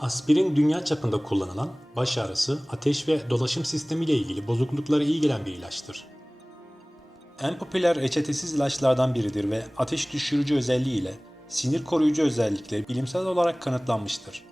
Aspirin dünya çapında kullanılan baş ağrısı, ateş ve dolaşım sistemi ile ilgili bozukluklara iyi gelen bir ilaçtır. En popüler reçetesiz ilaçlardan biridir ve ateş düşürücü özelliğiyle sinir koruyucu özellikleri bilimsel olarak kanıtlanmıştır.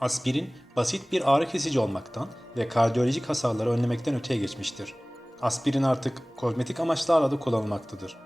Aspirin basit bir ağrı kesici olmaktan ve kardiyolojik hasarları önlemekten öteye geçmiştir. Aspirin artık kozmetik amaçlarla da kullanılmaktadır.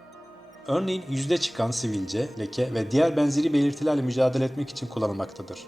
Örneğin yüzde çıkan sivilce, leke ve diğer benzeri belirtilerle mücadele etmek için kullanılmaktadır.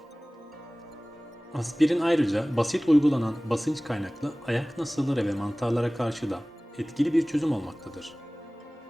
Aspirin ayrıca basit uygulanan basınç kaynaklı ayak nasırları ve mantarlara karşı da etkili bir çözüm olmaktadır.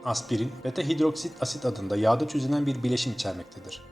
Aspirin, beta hidroksit asit adında yağda çözünen bir bileşim içermektedir.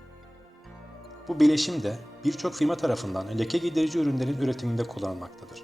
Bu bileşim de birçok firma tarafından leke giderici ürünlerin üretiminde kullanılmaktadır.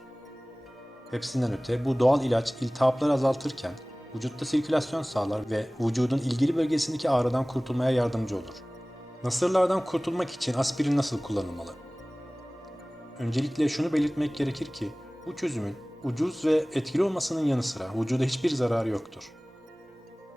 Hepsinden öte bu doğal ilaç iltihapları azaltırken vücutta sirkülasyon sağlar ve vücudun ilgili bölgesindeki ağrıdan kurtulmaya yardımcı olur. Nasırlardan kurtulmak için aspirin nasıl kullanılmalı? Öncelikle şunu belirtmek gerekir ki bu çözümün ucuz ve etkili olmasının yanı sıra vücuda hiçbir zararı yoktur.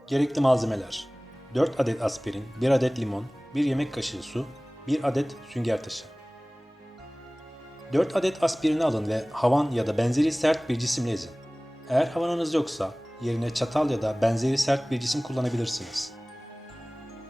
Gerekli malzemeler 4 adet aspirin, 1 adet limon, 1 yemek kaşığı su, 1 adet sünger taşı. 4 adet aspirini alın ve havan ya da benzeri sert bir cisimle ezin. Eğer havanınız yoksa yerine çatal ya da benzeri sert bir cisim kullanabilirsiniz.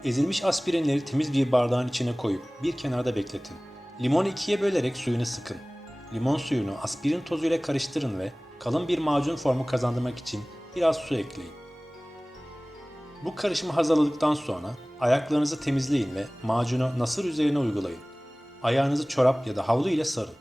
Ezilmiş aspirinleri temiz bir bardağın içine koyup bir kenarda bekletin. Limonu ikiye bölerek suyunu sıkın. Limon suyunu aspirin tozuyla karıştırın ve kalın bir macun formu kazandırmak için biraz su ekleyin. Bu karışımı hazırladıktan sonra ayaklarınızı temizleyin ve macunu nasır üzerine uygulayın. Ayağınızı çorap ya da havlu ile sarın.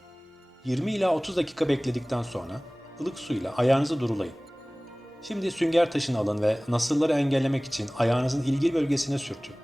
20 ila 30 dakika bekledikten sonra ılık suyla ayağınızı durulayın. Şimdi sünger taşını alın ve nasırları engellemek için ayağınızın ilgili bölgesine sürtün.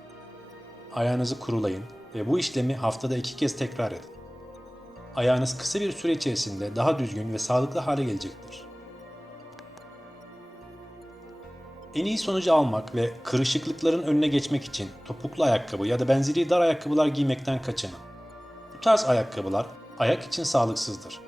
Ayağınızı kurulayın ve bu işlemi haftada iki kez tekrar edin. Ayağınız kısa bir süre içerisinde daha düzgün ve sağlıklı hale gelecektir. En iyi sonucu almak ve kırışıklıkların önüne geçmek için topuklu ayakkabı ya da benzeri dar ayakkabılar giymekten kaçının. Bu tarz ayakkabılar ayak için sağlıksızdır.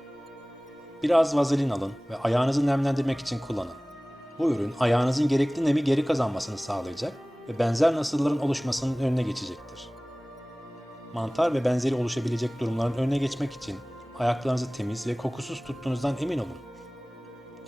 Biraz vazelin alın ve ayağınızı nemlendirmek için kullanın. Bu ürün ayağınızın gerekli nemi geri kazanmasını sağlayacak ve benzer nasırların oluşmasının önüne geçecektir. Mantar ve benzeri oluşabilecek durumların önüne geçmek için ayaklarınızı temiz ve kokusuz tuttuğunuzdan emin olun.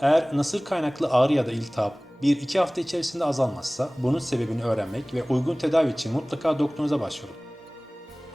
Eğer nasır kaynaklı ağrı ya da iltihap 1-2 hafta içerisinde azalmazsa bunun sebebini öğrenmek ve uygun tedavi için mutlaka doktorunuza başvurun.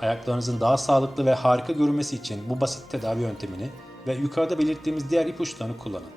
Ayaklarınızın daha sağlıklı ve harika görünmesi için bu basit tedavi yöntemini ve yukarıda belirttiğimiz diğer ipuçlarını kullanın.